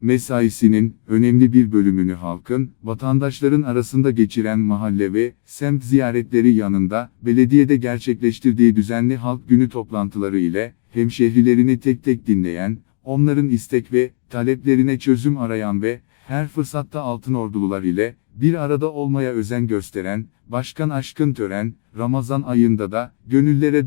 mesaisinin önemli bir bölümünü halkın, vatandaşların arasında geçiren mahalle ve semt ziyaretleri yanında, belediyede gerçekleştirdiği düzenli halk günü toplantıları ile, hemşehrilerini tek tek dinleyen, onların istek ve taleplerine çözüm arayan ve her fırsatta altın ordulular ile bir arada olmaya özen gösteren, Başkan Aşkın Tören, Ramazan ayında da gönüllere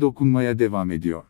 dokunmaya devam ediyor.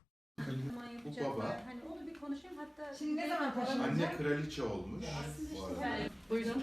Bu baba. Şimdi ne zaman taşınacak? Anne kraliçe olmuş. Bu arada. Buyurun.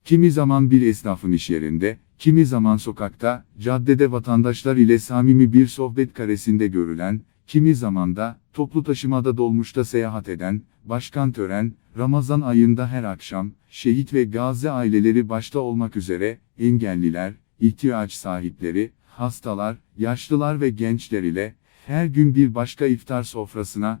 Kimi zaman bir esnafın iş yerinde, kimi zaman sokakta, caddede vatandaşlar ile samimi bir sohbet karesinde görülen, kimi zaman da toplu taşımada dolmuşta seyahat eden, Başkan Tören, Ramazan ayında her akşam, şehit ve gazi aileleri başta olmak üzere, engelliler, ihtiyaç sahipleri, hastalar, yaşlılar ve gençler ile, her gün bir başka iftar sofrasına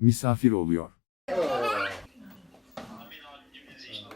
misafir oluyor.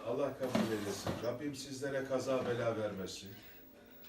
Allah kabul eylesin. Rabbim sizlere kaza bela vermesin.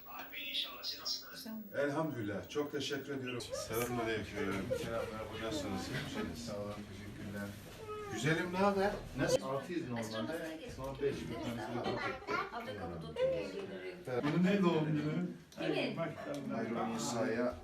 Amin inşallah. Siz nasılsınız? Elhamdülillah. Çok teşekkür ediyorum. Selamünaleyküm. Selamlar. Bu nasılsınız? Sağ olun. Teşekkürler. Güzelim ne haber? Nasıl? 600 normalde. Son 5 gün tanesi de Bunun ne doğum günü? Hayron İsa'ya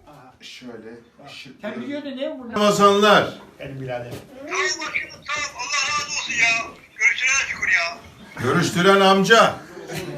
şöyle şık biliyordun değil mi bunu? Ramazanlar. Benim birader. Tamam bakayım tamam. Allah razı olsun ya. Görüşürüz şükür ya. Görüştüren amca.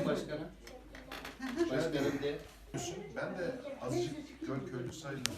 Başkanım. Başkanım de. Ben de azıcık göl köylü sayılırım.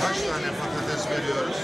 Kaç tane patates veriyoruz?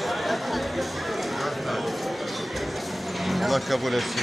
Dört tane. Allah kabul etsin.